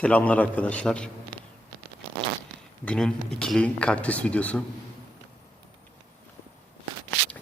Selamlar arkadaşlar. Günün ikili kaktüs videosu.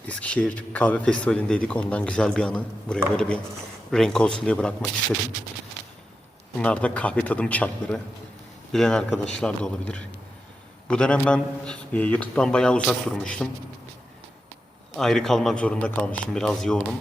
Eskişehir Kahve Festivali'ndeydik. Ondan güzel bir anı. Buraya böyle bir renk olsun diye bırakmak istedim. Bunlar da kahve tadım çarkları. Bilen arkadaşlar da olabilir. Bu dönem ben e, YouTube'dan bayağı uzak durmuştum. Ayrı kalmak zorunda kalmıştım. Biraz yoğunum.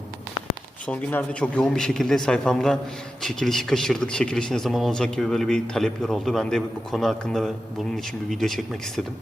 Son günlerde çok yoğun bir şekilde sayfamda çekilişi kaçırdık, çekiliş ne zaman olacak gibi böyle bir talepler oldu. Ben de bu konu hakkında bunun için bir video çekmek istedim.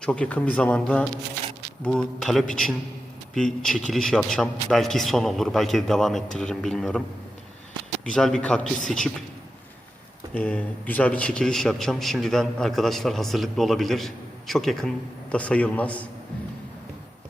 Çok yakın bir zamanda bu talep için bir çekiliş yapacağım. Belki son olur, belki de devam ettiririm bilmiyorum. Güzel bir kaktüs seçip e, güzel bir çekiliş yapacağım. Şimdiden arkadaşlar hazırlıklı olabilir. Çok yakın da sayılmaz.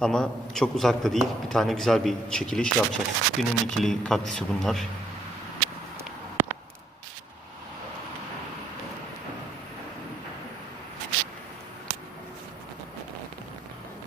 Ama çok uzakta değil. Bir tane güzel bir çekiliş yapacağız. Günün ikili kaktüsü bunlar.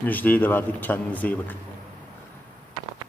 Müjdeyi de verdik. Kendinize iyi bakın.